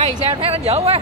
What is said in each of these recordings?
hay sao? Thấy nó dở quá.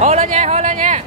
Thôi lên nha thôi lên nha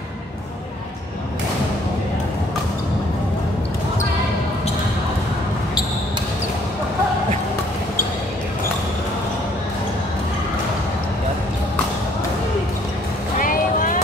hay quá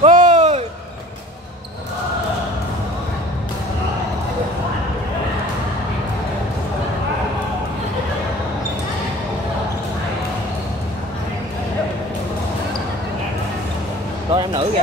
ôi đôi nam nữ kìa.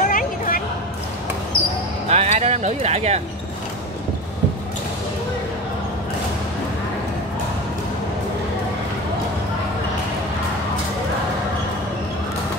À, ai đôi nam nữ với đại kìa?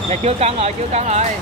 Dạ chưa cân rồi, chưa cân rồi.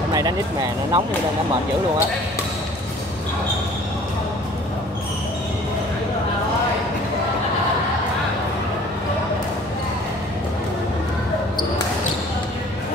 Hôm nay nóng cho nên nó mệt dữ luôn á.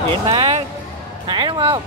Chuyện ta Hải đúng không?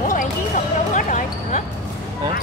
bữa bạn chiến thuật đâu hết rồi hả Hả?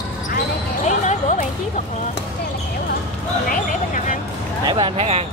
ý nói bữa bạn chiến thuật rồi đây là kẹo hả hồi nãy nãy bên nào ăn Để bên anh phát ăn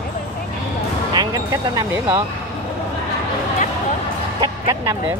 nãy bên khác ăn rồi Ăn cách cách tới 5 điểm hả? Cách cách 5 điểm.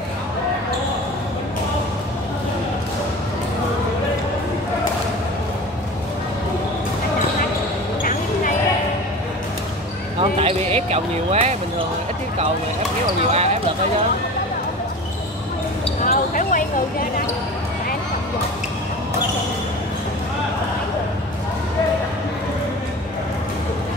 Không, tại vì ép cầu nhiều quá Bình thường ít cái cầu mà ép kéo nhiều ai ép lực thôi chứ. Ờ phải quay người ra đánh anh cầm giật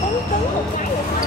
cứng cứng một cái vậy thôi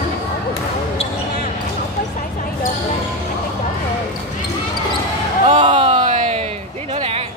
anh không có xoay xoay được lên anh phải chỗ người. Ôi Tí nữa nè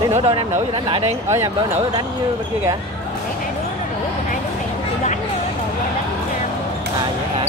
Tí nữa đôi nam nữ thì đánh lại đi. Ở nhầm đôi nữ đánh với bên kia kìa. Để hai đứa nó đuổi thì hai đứa này thì đánh nó rồi ra đánh nam À vậy hả?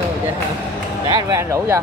Ừ, vậy hả? Để anh với anh rủ cho.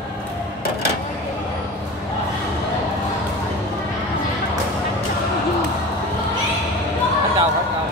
Đánh cầu, đánh cầu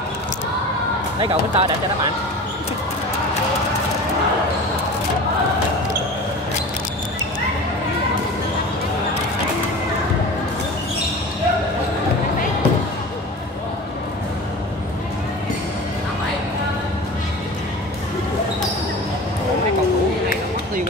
Lấy cầu Victor để cho nó mạnh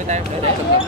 đây nó để để lực lực.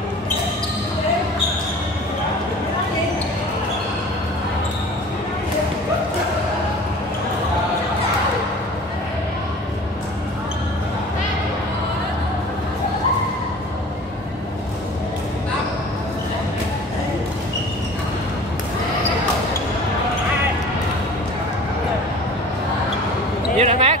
Vô đại phát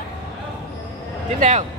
Tiếp theo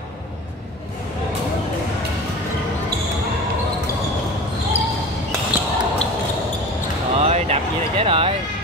ơi đạp gì là chết rồi.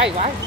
Quái quái.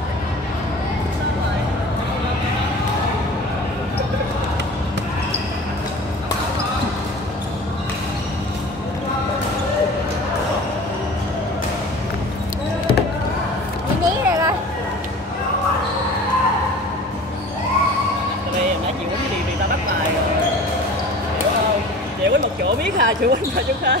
Chỗ biết à chị quýnh thôi chứ khác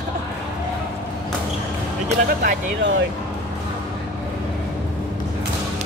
thì chị đã bắt bài chị rồi.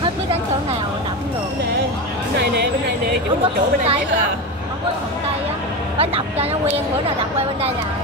Hết biết đánh chỗ nào đập không được. Nè bên này nè bên này nè có Không một có chỗ bên này biết à. Không có thuận tay á. Phải đập cho nó quen bữa nào đập qua bên đây là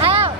Thấy không?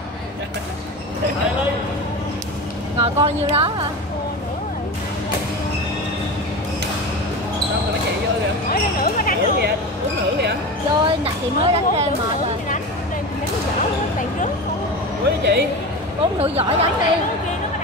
Ngồi coi nhiêu đó hả? Chị vô kìa. Ở đây nữa có đánh thử kìa uống kìa Rồi, nãy thì mới đánh ra mệt rồi. đánh đánh đánh dở luôn bạn rớt ui chị Bốn nữ giỏi đánh đi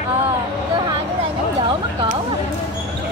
Ờ, tôi hai cái đây đánh dở mắc cỡ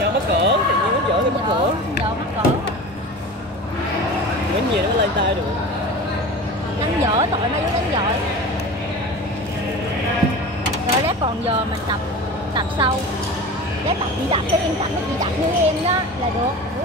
giờ mất cửa thì nhiên uống dở thì mất cửa Dở mắc cỡ. Quýnh gì nó mới lên tay được. Đánh dở, tội mấy đứa đánh giỏi Rồi lát còn giờ mình tập tập sâu Lát tập chị đập cái em tập nó chị đập như em đó là được?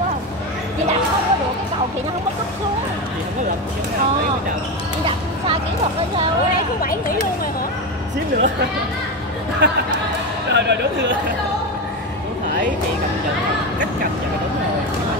Chị đập không có được cái cầu thì nó không có cất xuống. Chị không có nào Ờ. mấy cái nào Chị đập sai kỹ thuật hay sao ở á đây thứ bảy nghỉ luôn rồi hả? Xíu nữa. Rồi rồi đúng rồi. Cũng phải chị cầm chừng. Cách cầm chừng là đúng rồi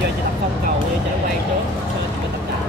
giờ chỉ tập phong cầu như chỉ quan trước hơn mình tập nặng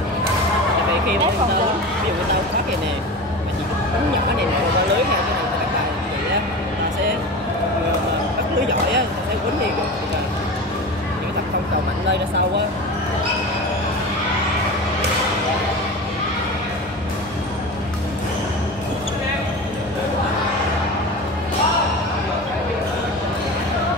tại vì khi mà ví dụ người ta phát này nè mà chỉ bóng nhỏ này nè qua lưới này